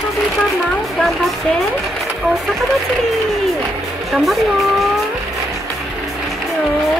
ハビーマン頑張ってお魚釣り頑張るよよ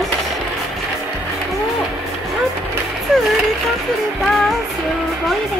し。おあ釣れた釣れた。すごいね。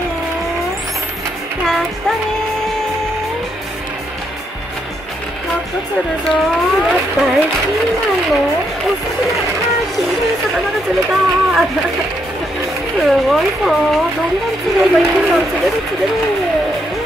やったね。もっと釣るぞ大金なのおすすめあーきれい魚が釣れたすごいぞ。どんどん釣ればいいの釣れる釣れる。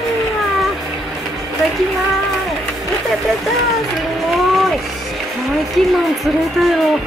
大金マンやったやったやったす。ごい。バイキンマン釣れたよ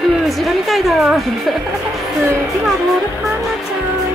クジラみたいだ。次はロールパンナちゃん。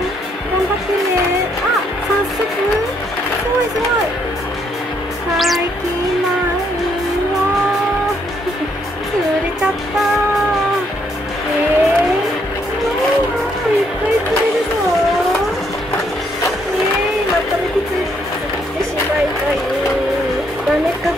ダメか1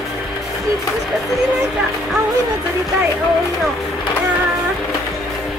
個しか釣れないか青いの釣りたい青いの。あー。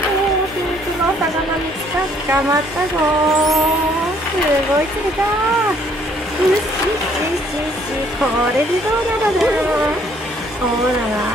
おーピンクのお魚見つか捕まったぞー。すごい釣れた。よしよしよしよし。これでどうなるだおらら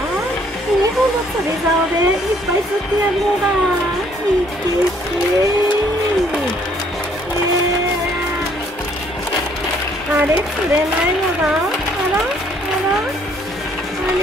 2本の釣り竿でいっぱい釣ってやるのだいけいけあれ釣れないのだあれ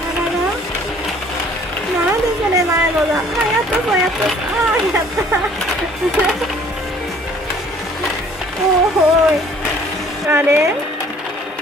あららなんで釣れないのだあやったぞやったぞあやったおーいあれ？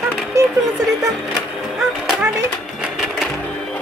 あピンクも釣れたああれ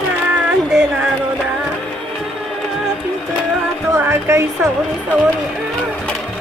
なんでなのだ。あピンクあとは赤いサオに。サオに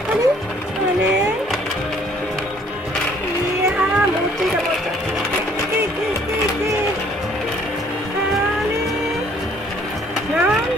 あれ？あれ？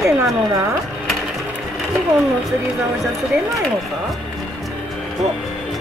でなのだ。2本の釣り竿じゃ釣れないのか？お。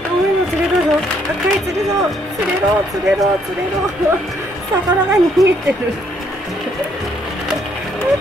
青いの釣れたぞ。赤い釣り竿釣れろ。釣れろ。釣れろ。魚が逃げてる。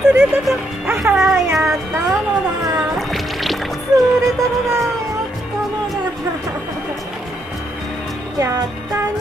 釣れたか。ああやったのだ。釣れたのだ。やったのだ。やったね。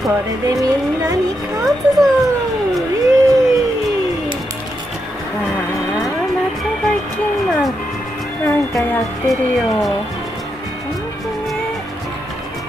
これでみんなに勝つぞかやってるよほんとね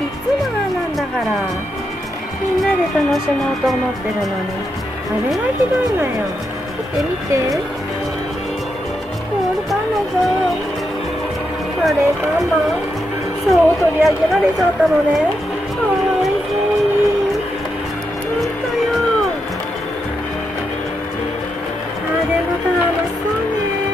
いつもはなんだからみんなで楽しもうと思ってるのにあれがひどいのよ見て見て。これパマさん。カレーパマ。そう取り上げられちゃったのね。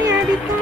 やりたい。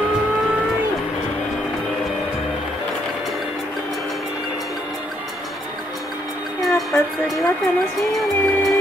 やっぱ釣りは楽しいよね。